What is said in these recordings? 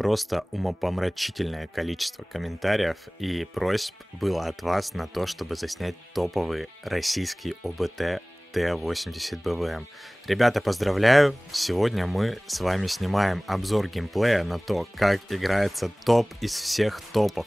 просто умопомрачительное количество комментариев и просьб было от вас на то, чтобы заснять топовый российский ОБТ Т-80 БВМ. Ребята, поздравляю! Сегодня мы с вами снимаем обзор геймплея на то, как играется топ из всех топов.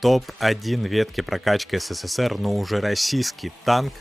Топ-1 ветки прокачки СССР, но уже российский танк,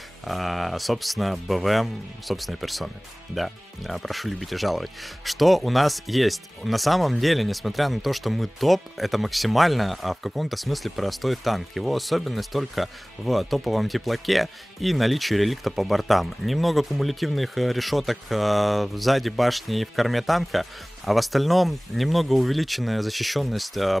а, собственно, БВМ собственной персоны. Да, а, прошу любить и жаловать. Что у нас есть? На самом деле, несмотря на то, что мы топ, это максимально а в каком-то смысле простой танк. Его особенность только в топовом теплаке и наличии реликта по бортам. Немного кумулятивных э, решеток э, сзади башни и в корме танка, а в остальном немного увеличенная защищенность э,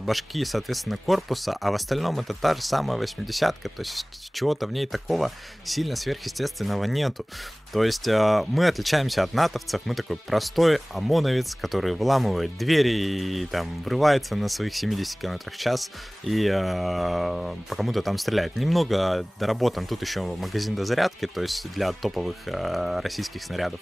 башки и, соответственно, корпуса, а в остальном это та же самая 80-ка, то есть чего-то в ней такого сильно сверхъестественного нету. То есть э, мы отличаемся от натовцев, мы такой простой ОМОНовец, который выламывает двери и там врывается на своих 70 км в час и э, по кому-то там стреляет. Немного доработан тут еще магазин дозарядки, то есть для топовых э, российских снарядов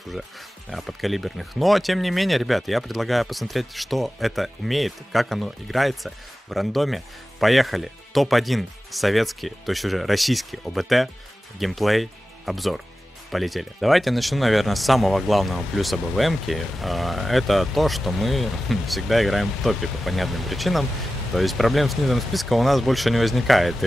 уже э, подкалиберных. Но, тем не менее, ребят, я предлагаю предлагаю посмотреть, что это умеет, как оно играется в рандоме. Поехали. Топ-1 советский, то есть уже российский ОБТ, геймплей, обзор. Полетели. Давайте начну, наверное, с самого главного плюса БВМки. А, это то, что мы хм, всегда играем в топе по понятным причинам. То есть проблем с низом списка у нас больше не возникает, и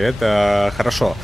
это хорошо.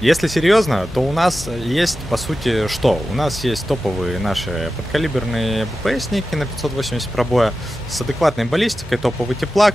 Если серьезно, то у нас есть, по сути, что? У нас есть топовые наши подкалиберные БПСники на 580 пробоя с адекватной баллистикой, топовый теплак.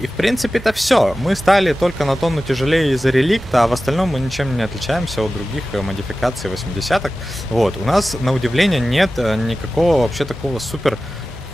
И, в принципе, это все. Мы стали только на тонну тяжелее из-за реликта, а в остальном мы ничем не отличаемся от других э, модификаций 80-ок. Вот, у нас, на удивление, нет э, никакого вообще такого супер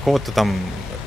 какого-то там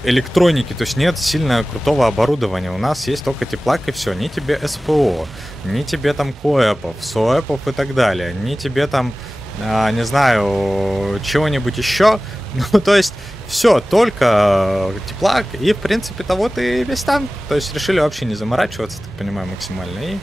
электроники, то есть нет сильно крутого оборудования. У нас есть только теплак и все. Ни тебе СПО, ни тебе там коэпов, соэпов и так далее, ни тебе там, а, не знаю, чего-нибудь еще. Ну, то есть все, только теплак и, в принципе, того ты весь там. То есть решили вообще не заморачиваться, так понимаю, максимально. И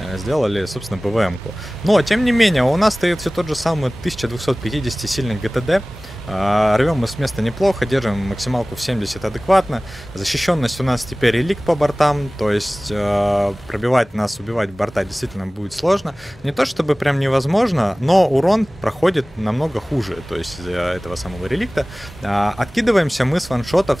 э, сделали, собственно, ПВМ-ку. Но, тем не менее, у нас стоит все тот же самый 1250 сильный ГТД. А, рвем мы с места неплохо, держим максималку в 70 адекватно. Защищенность у нас теперь релик по бортам, то есть э, пробивать нас, убивать борта действительно будет сложно. Не то чтобы прям невозможно, но урон проходит намного хуже, то есть из-за этого самого реликта. Э, откидываемся мы с ваншотов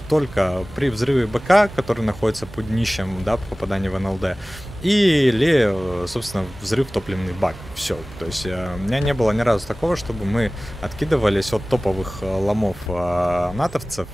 только при взрыве БК, который находится под днищем, да, по попаданию в НЛД. Или, собственно, взрыв топливный бак. Все. То есть э, у меня не было ни разу такого, чтобы мы откидывались от топовых э, ломов э, натовцев,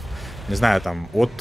не знаю, там, от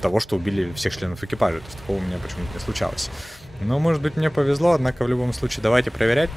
того, что убили всех членов экипажа. То есть такого у меня почему-то не случалось. Но, может быть, мне повезло, однако в любом случае давайте проверять.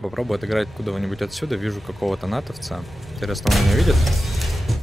Попробую отыграть куда-нибудь отсюда. Вижу какого-то натовца. Интересно, он меня видит?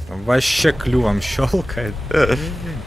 Вообще клювом щелкает.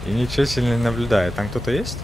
И ничего сильно не наблюдает. Там кто-то есть?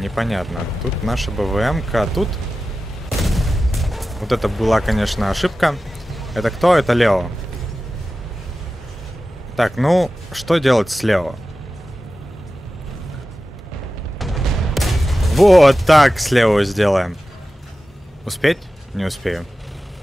Непонятно. Тут наша БВМ-ка, а тут... Вот это была, конечно, ошибка. Это кто? Это Лео. Так, ну, что делать с Лео? Вот так с Лео сделаем. Успеть? Не успею.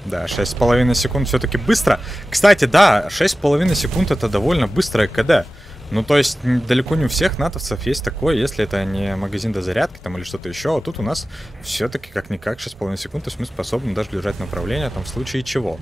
Да, 6,5 секунд все-таки быстро. Кстати, да, 6,5 секунд это довольно быстрое КД. Ну, то есть, далеко не у всех натовцев есть такое, если это не магазин до зарядки там или что-то еще. А тут у нас все-таки как-никак 6,5 секунд, то есть мы способны даже держать направление там в случае чего.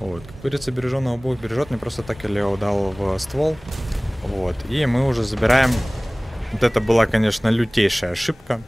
Вот, как говорится, береженного Бог бережет, не просто так или удал в ствол. Вот, и мы уже забираем... Вот это была, конечно, лютейшая ошибка.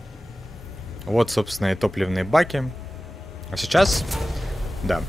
Вот, собственно, и топливные баки. А сейчас... Да,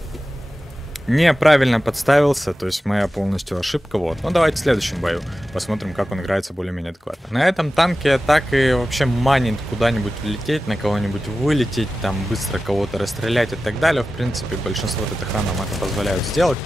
неправильно подставился, то есть моя полностью ошибка, вот. Ну, давайте в следующем бою посмотрим, как он играется более-менее адекватно. На этом танке так и вообще манит куда-нибудь влететь, на кого-нибудь вылететь, там быстро кого-то расстрелять и так далее. В принципе, большинство ТТХ нам это позволяют сделать.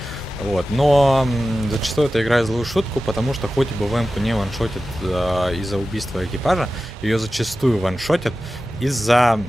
Вот, но зачастую это играет злую шутку, потому что хоть и БВМ-ку не ваншотит э, из-за убийства экипажа, ее зачастую ваншотят из-за,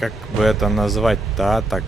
как бы это назвать-то, так,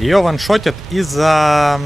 ее ваншотят из-за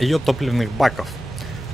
ее топливных баков.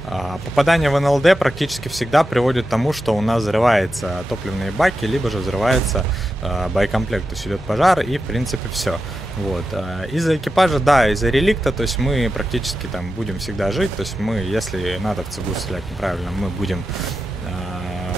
А, попадание в НЛД практически всегда приводит к тому, что у нас взрываются топливные баки, либо же взрывается э, боекомплект, то есть идет пожар, и в принципе все. Вот. А, из-за экипажа, да, из-за реликта, то есть мы практически там будем всегда жить, то есть мы, если надо в ЦГУ стрелять неправильно, мы будем э,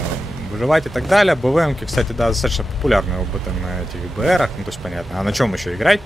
выживать и так далее. БВМки, кстати, да, достаточно популярные опыты на этих БРах, ну то есть понятно, а на чем еще играть?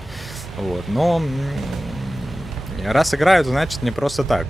Вот, но раз играют, значит не просто так.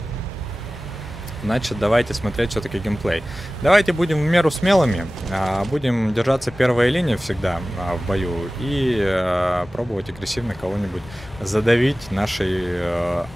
Значит, давайте смотреть все-таки геймплей. Давайте будем в меру смелыми, а, будем держаться первой линии всегда а, в бою и а, пробовать агрессивно кого-нибудь задавить нашей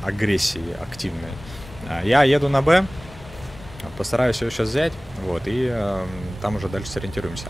агрессией активной. Я еду на Б, постараюсь ее сейчас взять, вот, и там уже дальше сориентируемся.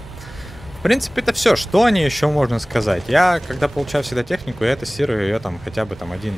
В принципе, это все. Что они еще можно сказать? Я, когда получаю всегда технику, я тестирую ее там хотя бы там один,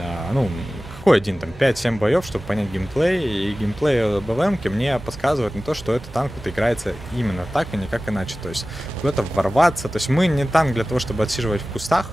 а, ну, какой один, там 5-7 боев, чтобы понять геймплей. И геймплей БВМки мне подсказывает на то, что этот танк вот играется именно так и никак иначе. То есть куда-то ворваться. То есть мы не танк для того, чтобы отсиживать в кустах,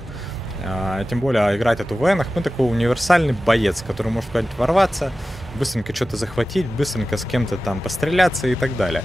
а, тем более играть эту ВНах. Мы такой универсальный боец, который может куда-нибудь ворваться, быстренько что-то захватить, быстренько с кем-то там постреляться и так далее.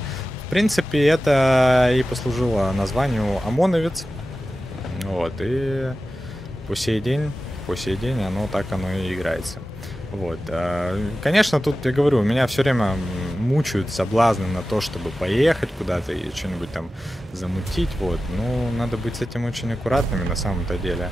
Принципе, это и послужило названию ОМОНовец. Вот, и по сей день, по сей день оно так оно и играется. Вот. А, конечно, тут я говорю, меня все время мучают соблазны на то, чтобы поехать куда-то и что-нибудь там замутить. Вот. Ну, надо быть с этим очень аккуратными на самом-то деле.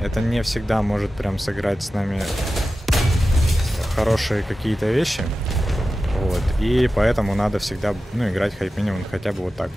Это не всегда может прям сыграть с нами хорошие какие-то вещи. Вот. И поэтому надо всегда, ну, играть как минимум хотя бы вот так.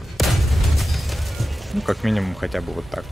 Ну, как минимум хотя бы вот так.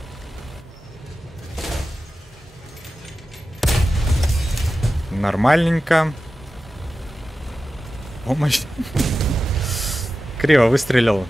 Нормальненько. Помощь. Криво выстрелил.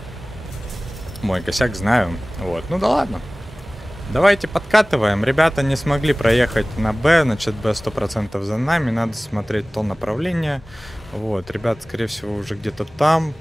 Мой косяк знаю. Вот. Ну да ладно. Давайте подкатываем. Ребята не смогли проехать на Б, значит Б 100% за нами. Надо смотреть то направление. Вот, ребят, скорее всего, уже где-то там.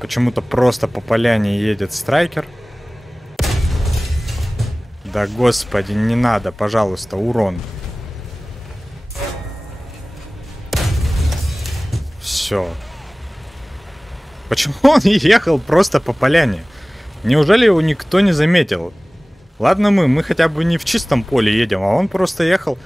Почему-то просто по поляне едет страйкер. Да господи, не надо, пожалуйста, урон. Все. Почему он ехал просто по поляне? Неужели его никто не заметил? Ладно мы, мы хотя бы не в чистом поле едем, а он просто ехал.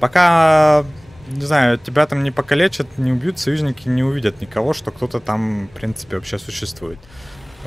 Пока не знаю, тебя там не покалечат, не убьют, союзники не увидят никого, что кто-то там, в принципе, вообще существует.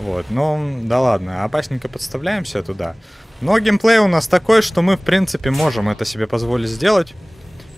Вот, ну, да ладно, опасненько подставляемся туда. Но геймплей у нас такой, что мы, в принципе, можем это себе позволить сделать.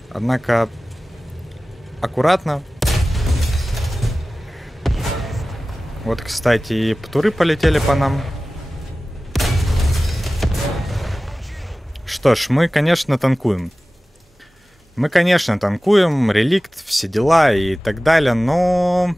Однако, аккуратно. Вот, кстати, и птуры полетели по нам. Что ж, мы, конечно, танкуем. Мы, конечно, танкуем, реликт, все дела и так далее, но...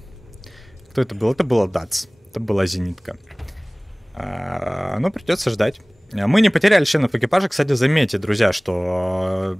Кто это был? Это была ДАЦ. Это была зенитка. А, ну, придется ждать. Мы не потеряли членов экипажа. Кстати, заметьте, друзья, что...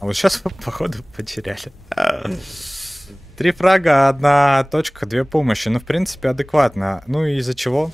А вот сейчас, походу, потеряли. Три фрага, одна точка, две помощи. Ну, в принципе, адекватно. Ну, из-за чего?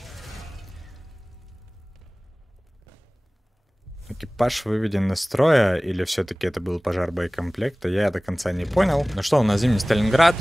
Экипаж выведен из строя, или все-таки это был пожар боекомплекта, я до конца не понял. Ну что, у нас зимний Сталинград.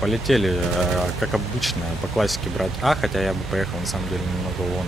Полетели, э, как обычно, по классике брать А, хотя я бы поехал, на самом деле, немного вон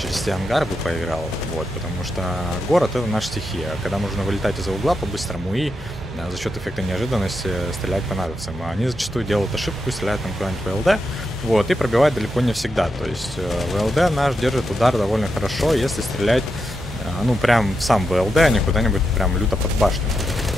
через те ангар бы поиграл, вот, потому что город это наша стихия. Когда нужно вылетать из-за угла по-быстрому и э, за счет эффекта неожиданности стрелять по надовцам. Они зачастую делают ошибку и стреляют там куда-нибудь в ЛД, вот, и пробивают далеко не всегда. То есть э, ЛД наш держит удар довольно хорошо, если стрелять а, ну, прям в сам ВЛД, а не куда-нибудь прям люто под башню.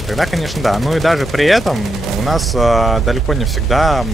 Тогда, конечно, да. Ну и даже при этом у нас э, далеко не всегда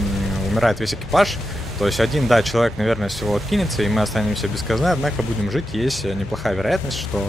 умирает весь экипаж. То есть один, да, человек, наверное, всего откинется, и мы останемся без казны, однако будем жить. Есть неплохая вероятность, что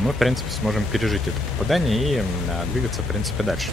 мы, в принципе, сможем пережить это попадание и двигаться, в принципе, дальше.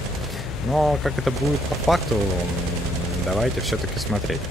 Но как это будет по факту, давайте все-таки смотреть.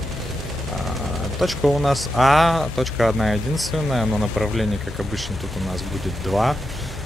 Точка у нас А, точка одна единственная, но направление, как обычно, тут у нас будет два.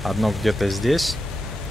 Одно где-то здесь,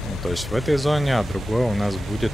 ну, то есть в этой зоне, а другое у нас будет,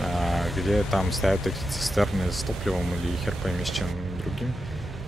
а, где там стоят эти цистерны с топливом или хер пойми с чем другим.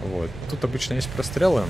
Вот. Тут обычно есть прострелы,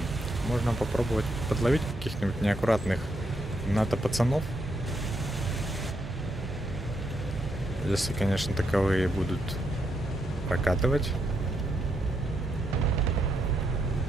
можно попробовать подловить каких-нибудь неаккуратных НАТО пацанов. Если, конечно, таковые будут прокатывать.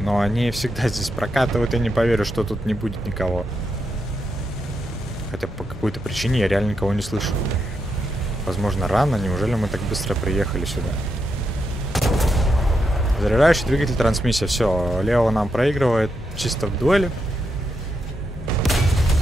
Но они всегда здесь прокатывают, я не поверю, что тут не будет никого. Хотя по какой-то причине я реально никого не слышу. Возможно, рано. Неужели мы так быстро приехали сюда? Заряжающий двигатель трансмиссия. Все, Лео нам проигрывает чисто в дуэли.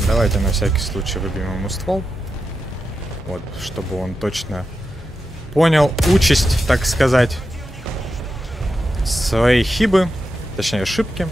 Давайте на всякий случай выбьем ему ствол. Вот, чтобы он точно понял участь, так сказать, своей хибы, точнее ошибки.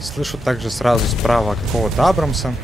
Слышу также сразу справа какого-то Абрамса.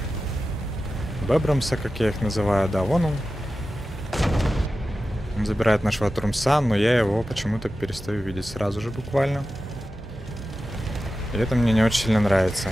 Бебрамса, как я их называю, да, вон он. Он забирает нашего Трумса, но я его почему-то перестаю видеть сразу же буквально. И это мне не очень сильно нравится.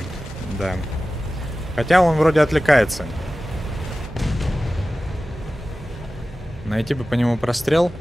Да. Хотя он вроде отвлекается. Найти бы по нему прострел.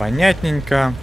Понятненько.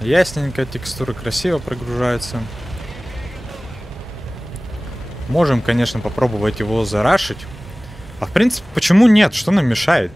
Ясненько, текстуры красиво прогружаются. Можем, конечно, попробовать его зарашить. А в принципе, почему нет? Что нам мешает?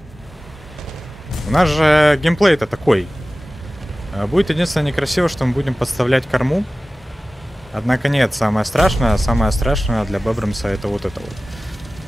У нас же геймплей-то такой. А, будет единственное некрасиво, что мы будем подставлять корму. Однако нет, самое страшное, самое страшное для Бебрамса это вот это вот.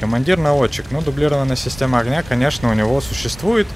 Командир-наводчик. Ну, дублированная система огня, конечно, у него существует.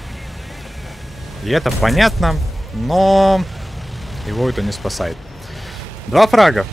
И это понятно, но его это не спасает. Два фрага.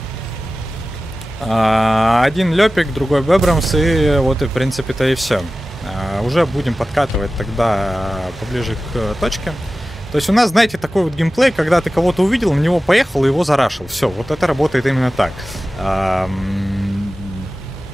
А, один Лепик, другой Бебрамс, и вот и в принципе-то и все. А, уже будем подкатывать тогда поближе к точке. То есть у нас, знаете, такой вот геймплей, когда ты кого-то увидел, в него поехал и его зарашил. Все, вот это работает именно так.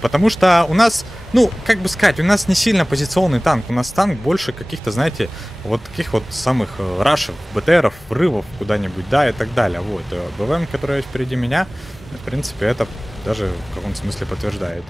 Потому что у нас, ну, как бы сказать, у нас не сильно позиционный танк. У нас танк больше каких-то, знаете, вот таких вот самых э, рашев, БТРов, врывов куда-нибудь, да, и так далее. Вот. Э, БВМ, который впереди меня, в принципе, это даже в каком-то смысле подтверждает.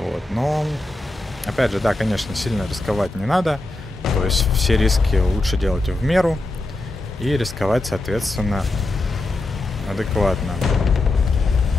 Вот, но, опять же, да, конечно, сильно рисковать не надо. То есть все риски лучше делать в меру и рисковать, соответственно, адекватно.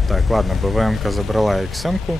Так, ладно, БВМ-ка забрала XM-ку.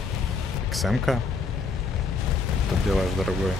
XM-ка. Что делаешь, дорогой?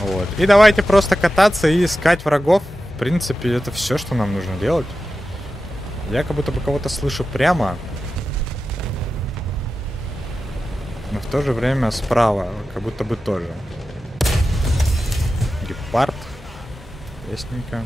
Вот. И давайте просто кататься и искать врагов. В принципе, это все, что нам нужно делать. Я как будто бы кого-то слышу прямо. Но в то же время справа, как будто бы тоже. Гепард. Ясненько.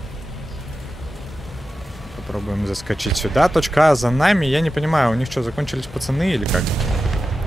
Попробуем заскочить сюда. Точка А за нами. Я не понимаю, у них что, закончились пацаны или как?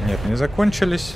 Нет, не закончились.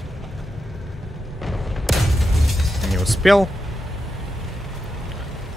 Не успел.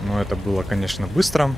Но это было, конечно, быстро.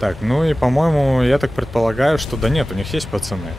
Так, ну и, по-моему, я так предполагаю, что да нет, у них есть пацаны.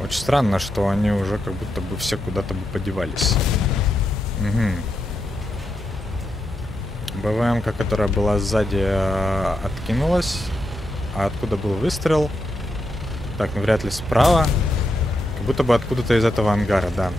Очень странно, что они уже как будто бы все куда-то бы подевались. Угу. БВМ, которая была сзади, э, откинулась. А откуда был выстрел? Так, ну вряд ли справа. Как будто бы откуда-то из этого ангара, да.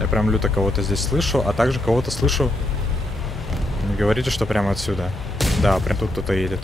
Я прям люто кого-то здесь слышу, а также кого-то слышу. Не говорите, что прямо отсюда. Да, прям тут кто-то едет.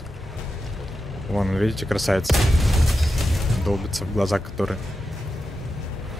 Вон, видите, красавица долбится в глаза, которые...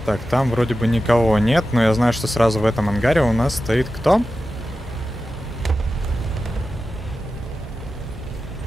Так, там вроде бы никого нет, но я знаю, что сразу в этом ангаре у нас стоит кто?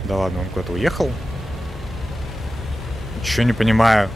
Да ладно, он куда-то уехал. Ничего не понимаю.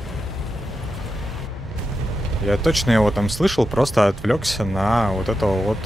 Я точно его там слышал, просто отвлекся на вот этого вот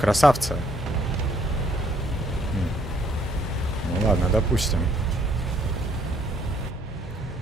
красавца. Ну ладно, допустим.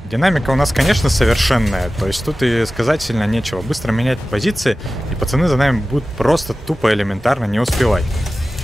Динамика у нас, конечно, совершенная. То есть тут и сказать сильно нечего. Быстро менять позиции, и пацаны за нами будут просто тупо элементарно не успевать.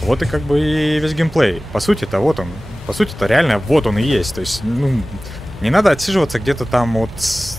Вот и как бы и весь геймплей. По сути-то вот он. По сути-то реально вот он и есть. То есть, ну, не надо отсиживаться где-то там от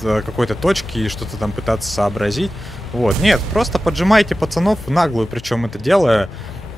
э, какой-то точки и что-то там пытаться сообразить. Вот, нет, просто поджимайте пацанов в наглую, причем это делая.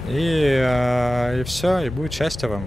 И, э, и все, и будет счастье вам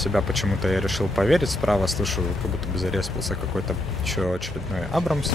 себя почему-то я решил поверить. Справа слышу, как будто бы зареспался какой-то еще очередной Абрамс.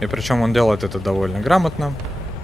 И причем он делает это довольно грамотно.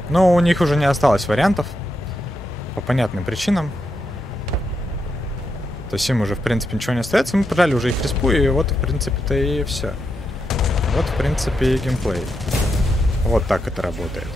Но у них уже не осталось вариантов. По понятным причинам. То есть им уже, в принципе, ничего не остается. Мы пожали уже их респу, и вот, в принципе-то и все. Вот, в принципе, и геймплей. Вот так это работает.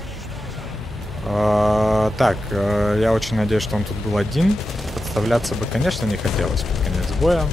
А, так, а, я очень надеюсь, что он тут был один. Подставляться бы, конечно, не хотелось под конец боя.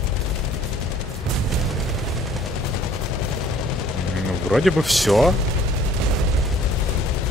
Ну, вроде бы все.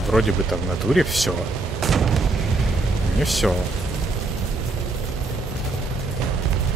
Вроде бы-то в натуре все. Не все.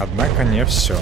Однако не все.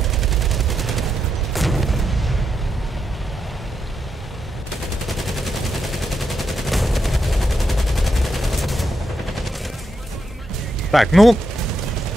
Так, ну,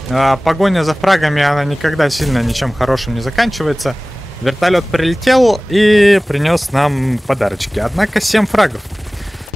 э, погоня за фрагами, она никогда сильно ничем хорошим не заканчивается. Вертолет прилетел и принес нам подарочки. Однако 7 фрагов.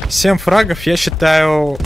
7 фрагов я считаю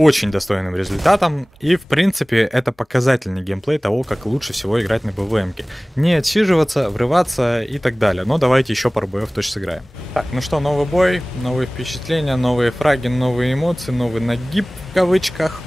очень достойным результатом. И, в принципе, это показательный геймплей того, как лучше всего играть на БВМ. Не отсиживаться, врываться и так далее. Но давайте еще пару боев точно сыграем. Так, ну что, новый бой, новые впечатления, новые фраги, новые эмоции, новый нагиб в кавычках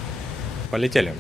полетели.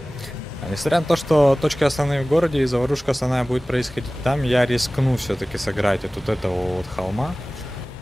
А несмотря на то, что точки основные в городе и заварушка основная будет происходить там, я рискну все-таки сыграть от вот этого вот холма.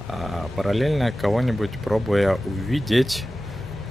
А, параллельно кого-нибудь пробуя увидеть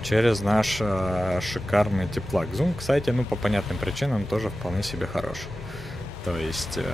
через наш а, шикарный теплак. Зум, кстати, ну по понятным причинам тоже вполне себе хорош. То есть, э,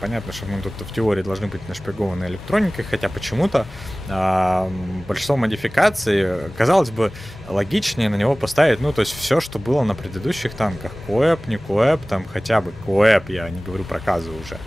понятно, что мы тут в теории должны быть нашпигованы электроникой, хотя почему-то э, большинство модификаций, казалось бы, логичнее на него поставить, ну, то есть все, что было на предыдущих танках. Коэп, не коэп, там хотя бы коэп, я не говорю про казы уже.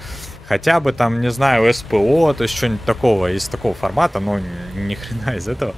Хотя бы там, не знаю, СПО, то есть что-нибудь такого, из такого формата, но ни хрена из этого.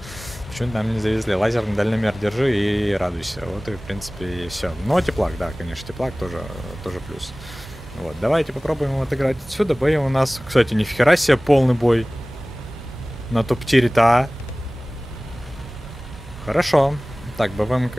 Почему нам не завезли? Лазерный дальномер держи и радуйся. Вот и, в принципе, и все. Но теплак, да, конечно, теплак тоже, тоже плюс. Вот, давайте попробуем отыграть отсюда. Бои у нас, кстати, нифига себе полный бой. На топ-тире-то. Хорошо. Так, БВМ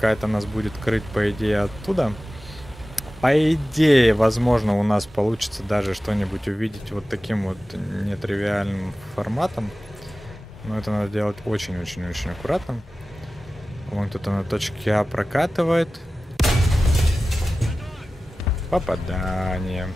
какая-то нас будет крыть, по идее, оттуда. По идее, возможно, у нас получится даже что-нибудь увидеть вот таким вот нетривиальным форматом. Но это надо делать очень-очень-очень аккуратно. Вон кто-то на точке А прокатывает. Попадание.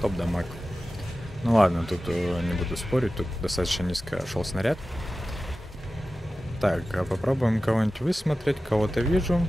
Топ-дамаг. Ну ладно, тут э, не буду спорить, тут достаточно низко шел снаряд. Так, а попробуем кого-нибудь высмотреть, кого-то вижу.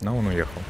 Но он уехал.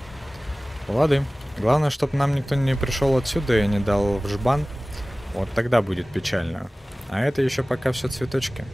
Лады. Главное, чтобы нам никто не пришел отсюда и не дал в жбан. Вот тогда будет печально. А это еще пока все цветочки.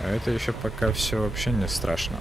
А это еще пока все вообще не страшно.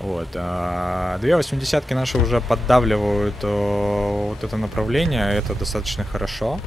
Вот. А две восьмидесятки наши уже поддавливают о, вот это направление. Это достаточно хорошо.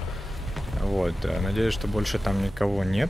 Вот. Э, надеюсь, что больше там никого нет.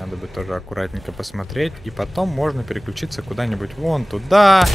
Надо бы тоже аккуратненько посмотреть. И потом можно переключиться куда-нибудь вон туда.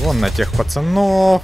Вон на тех пацанов.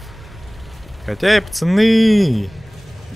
Хотя и пацаны.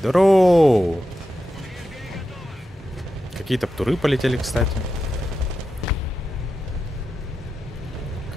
Здорово. Какие-то птуры полетели, кстати.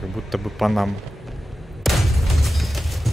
Как будто бы по нам.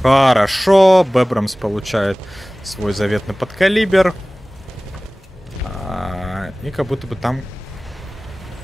Хорошо. Бебрамс получает свой заветный подкалибер. А, и как будто бы там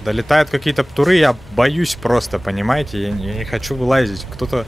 долетают какие-то птуры. Я боюсь просто, понимаете? Я не, я не хочу вылазить. Кто-то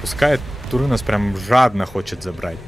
пускает птуры, нас прям жадно хочет забрать.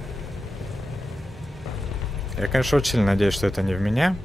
Я, конечно, очень надеюсь, что это не в меня.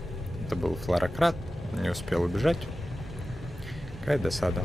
Это был флорократ. Не успел убежать. Какая досада.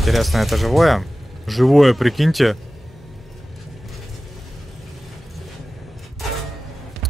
Интересно, это живое? Живое, прикиньте.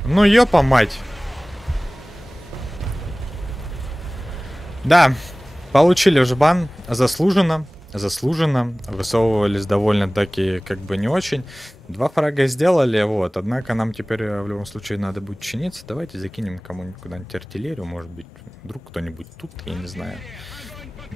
Ну, ёпа мать. Да, получили жбан. Заслуженно. Заслуженно. Высовывались довольно-таки как бы не очень. Два фрага сделали, вот. Однако нам теперь э, в любом случае надо будет чиниться. Давайте закинем кому-нибудь куда-нибудь артиллерию. Может быть, вдруг кто-нибудь тут, я не знаю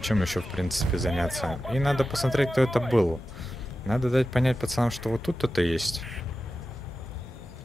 чем еще, в принципе, заняться. И надо посмотреть, кто это был. Надо дать понять пацанам, что вот тут кто-то есть.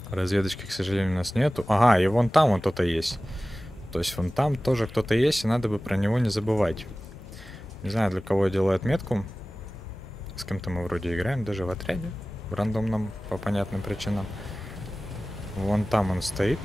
Разведочки, к сожалению, у нас нету. Ага, и вон там вон кто-то есть. То есть вон там тоже кто-то есть, и надо бы про него не забывать. Не знаю, для кого я делаю отметку. С кем-то мы вроде играем, даже в отряде. В рандомном, по понятным причинам. Вон там он стоит.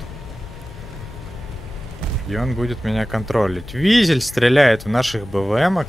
И он будет меня контролить. Визель стреляет в наших БВМок.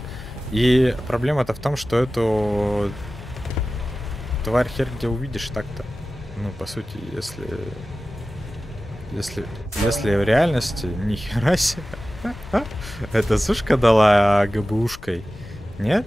И проблема-то в том, что эту тварь хер где увидишь так-то. Ну, по сути, если... Если, если в реальности, ни хера себе. Это сушка дала ГБУшкой? Нет?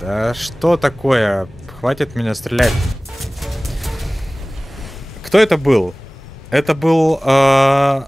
Да что такое? Хватит меня стрелять. Кто это был? Это был э,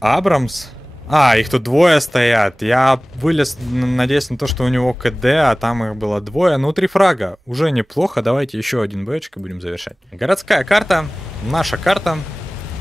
Абрамс. А, их тут двое стоят. Я вылез, надеясь на то, что у него КД, а там их было двое. Ну, три фрага. Уже неплохо. Давайте еще один бэчик и будем завершать. Городская карта. Наша карта.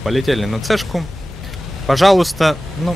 Полетели на цешку. Пожалуйста, ну...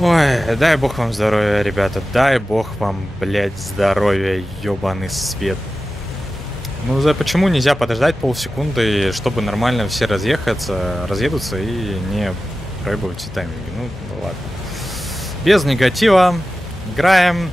Ой, дай бог вам здоровья, ребята. Дай бог вам, блядь, здоровья, ебаный свет. Ну, за почему нельзя подождать полсекунды, чтобы нормально все разъехаться, разъедутся и не проебывать все тайминги? Ну, ну ладно. Без негатива. Играем.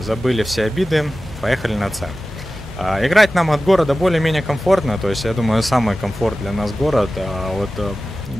Забыли все обиды. Поехали на С. А, играть нам от города более-менее комфортно. То есть, я думаю, самый комфорт для нас город. А вот э,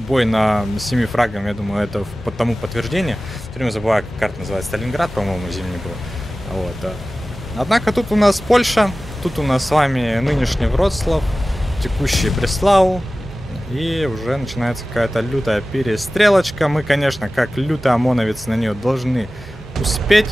бой на семи фрагам, я думаю, это по тому подтверждение. Все время забываю, как карта называется. Сталинград, по-моему, зимний был. Вот. Однако тут у нас Польша. Тут у нас с вами нынешний Вроцлав, текущий Бреслау. И уже начинается какая-то лютая перестрелочка. Мы, конечно, как лютый ОМОНовец на нее должны успеть.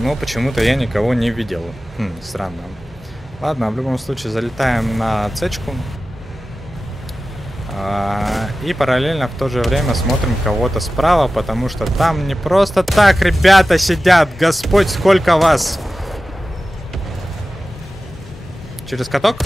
Но почему-то я никого не видел. Хм, странно. Ладно, в любом случае залетаем на цечку. А, и параллельно в то же время смотрим кого-то справа, потому что там не просто так ребята сидят. Господь, сколько вас! Через каток?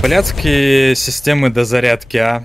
Блядские системы дозарядки, а.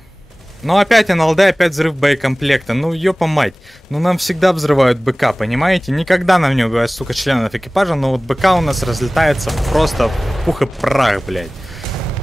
Ну опять НЛД, опять взрыв боекомплекта. Ну ёпа мать. Ну нам всегда взрывают БК, понимаете? Никогда нам не убивают, сука, членов экипажа, но вот БК у нас разлетается просто в пух и прах, блядь.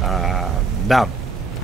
А, да,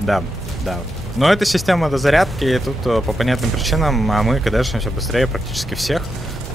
да, да. Но это система дозарядки, и тут э, по понятным причинам, а мы, все быстрее практически всех.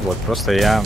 Вот, просто я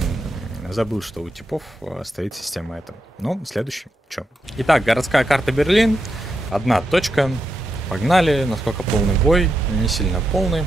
Забыл, что у типов э, стоит система эта. Ну, следующий. Чё? Итак, городская карта Берлин. Одна точка. Погнали. Насколько полный бой? Не сильно полный.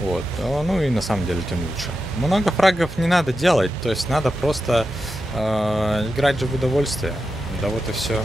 Вот. А, ну и на самом деле тем лучше. Много фрагов не надо делать. То есть надо просто э, играть же в удовольствие. Да вот и все.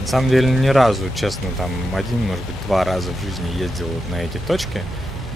На самом деле ни разу, честно, там один, может быть, два раза в жизни ездил вот на эти точки.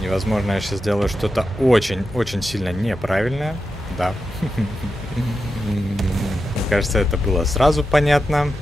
Невозможно, я сейчас сделаю что-то очень-очень сильно неправильное. Да. Мне кажется, это было сразу понятно.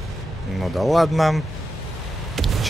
Ну да ладно.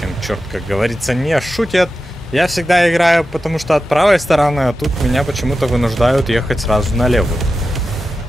Чем черт, как говорится, не шутит. Я всегда играю, потому что от правой стороны, а тут меня почему-то вынуждают ехать сразу на левую.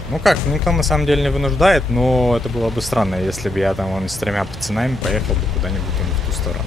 Ну как, никто на самом деле не вынуждает, но это было бы странно, если бы я там вон, с тремя пацанами поехал бы куда-нибудь в ту сторону.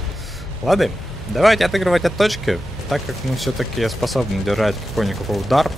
Ладно, давайте отыгрывать от точки, так как мы все-таки способны держать какой-никакой удар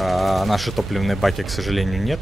а наши топливные баки, к сожалению, нет,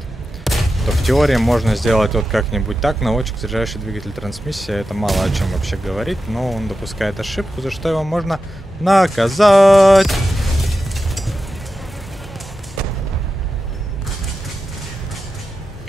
то в теории можно сделать вот как-нибудь так. Наводчик, заряжающий двигатель трансмиссии, это мало о чем вообще говорит, но он допускает ошибку, за что его можно наказать.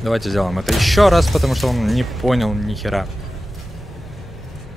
Давайте сделаем это еще раз, потому что он не понял ни хера.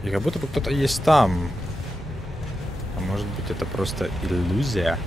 И как будто бы кто-то есть там. А может быть это просто иллюзия?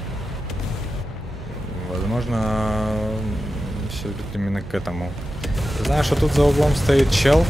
Возможно, все идет именно к этому. Знаешь, что тут за углом стоит чел?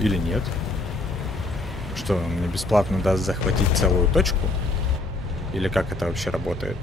Или нет? Что, он мне бесплатно даст захватить целую точку? Или как это вообще работает?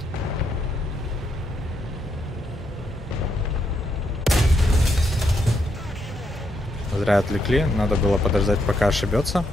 Зря отвлекли. Надо было подождать, пока ошибется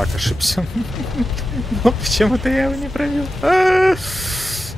так ошибся. Но почему-то я его не пробил.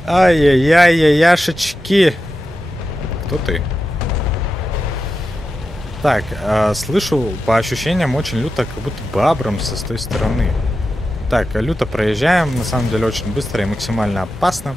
А! Ай-яй-яй-яшечки. Кто ты? Так, э, слышу по ощущениям очень люто, как будто бы Абрамса с той стороны. Так, люто проезжаем, на самом деле очень быстро и максимально опасно.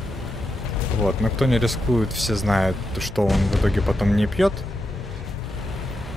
Вот, но кто не рискует, все знают, что он в итоге потом не пьет.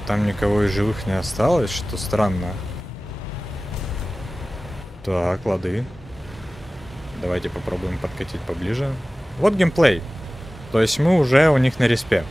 Там никого из живых не осталось, что странно. Так, лады. Давайте попробуем подкатить поближе. Вот геймплей. То есть мы уже у них на респе.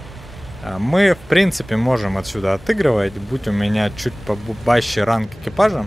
А, мы, в принципе, можем отсюда отыгрывать, будь у меня чуть побаще ранг экипажа.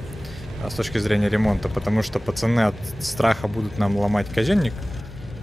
а с точки зрения ремонта, потому что пацаны от страха будут нам ломать казенник.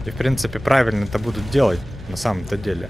И, в принципе, правильно это будут делать на самом-то деле.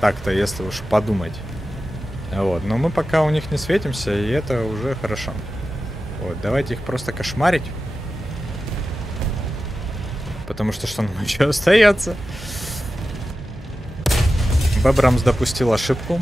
Так-то, если уж подумать. Вот, но мы пока у них не светимся, и это уже хорошо. Вот, давайте их просто кошмарить. Потому что что нам еще остается? Бэбрамс допустил ошибку.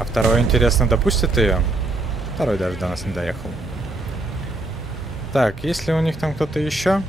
А второй, интересно, допустит ее? Второй даже до нас не доехал. Так, если у них там кто-то еще?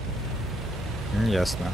Ясно.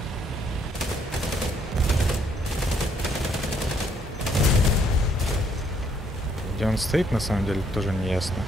Где он стоит, на самом деле, тоже не ясно.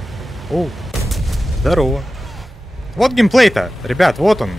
О, здорово. Вот геймплей-то, ребят, вот он.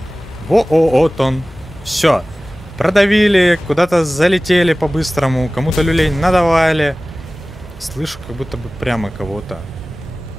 Во, о, вот он. Все. Продавили, куда-то залетели по-быстрому, кому-то люлей надавали. Слышу, как будто бы прямо кого-то.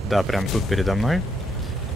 Да, прям тут передо мной.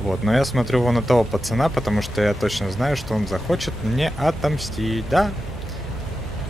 Вот, но я смотрю вон на того пацана, потому что я точно знаю, что он захочет мне отомстить, да?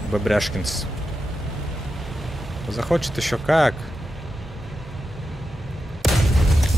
Бобряшкинс. Захочет еще как.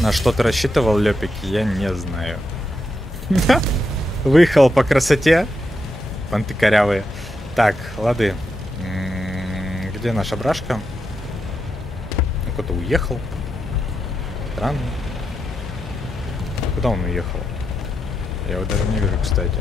На что ты рассчитывал, Лепик, я не знаю. Выехал по красоте. Понты корявые. Так, лады. Где наша брашка? Ну, кто-то уехал. Странно. Куда он уехал? Я его даже не вижу, кстати.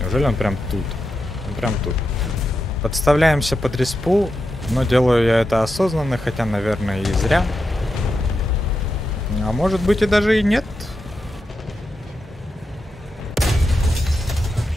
Неужели он прям тут? Он прям тут. Подставляемся под респу, но делаю я это осознанно, хотя, наверное, и зря. А может быть и даже и нет.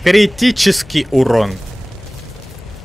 Критический урон.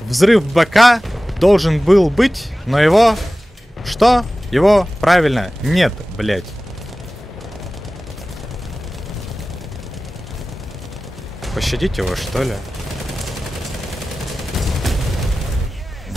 Взрыв БК должен был быть, но его... Что? Его правильно нет, блядь. Пощадить его, что ли?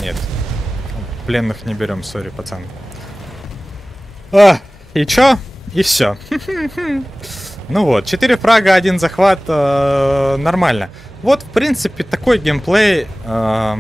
Нет. Пленных не берем, сори, пацан. А, и чё? И все. Ну вот, 4 фрага, один захват, э, нормально. Вот, в принципе, такой геймплей э,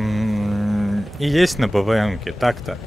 и есть на БВМке, так-то.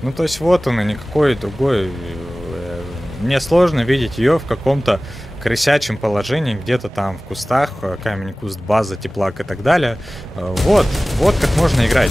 Ну, то есть вот он, и никакой другой. Э, мне сложно видеть ее в каком-то крысячем положении, где-то там в кустах, э, камень, куст, база, теплак и так далее. Э, вот, вот как можно играть.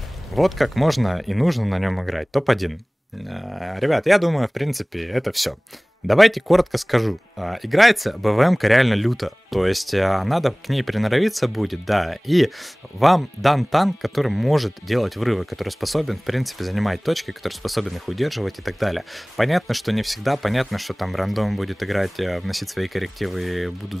Вот как можно и нужно на нем играть. Топ-1. Э, ребят, я думаю, в принципе, это все. Давайте коротко скажу. А, играется БВМ реально люто. То есть а, надо к ней приноровиться будет, да. И вам дан танк, который может делать врывы, который способен, в принципе, занимать точки, который способен их удерживать и так далее. Понятно, что не всегда, понятно, что там рандом будет играть, э, вносить свои коррективы, будут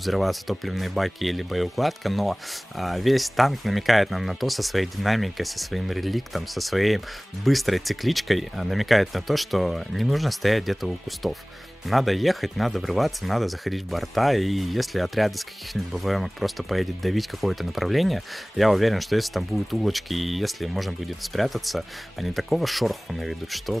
взрываться топливные баки или боеукладка, но а, весь танк намекает нам на то со своей динамикой, со своим реликтом, со своей быстрой цикличкой, намекает на то, что не нужно стоять где-то у кустов. Надо ехать, надо врываться, надо заходить в борта, и если отряд из каких-нибудь БВМ просто поедет давить какое-то направление, я уверен, что если там будут улочки, и если можно будет спрятаться, они такого шорху наведут, что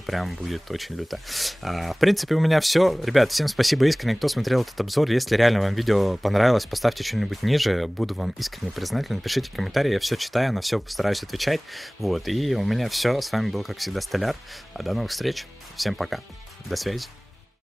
прям будет очень люто. А, в принципе, у меня все. Ребят, всем спасибо искренне, кто смотрел этот обзор. Если реально вам видео понравилось, поставьте что-нибудь ниже, буду вам искренне признателен. Пишите комментарии, я все читаю, на все постараюсь отвечать. Вот, и у меня все. С вами был, как всегда, Столяр. А до новых встреч. Всем пока. До связи.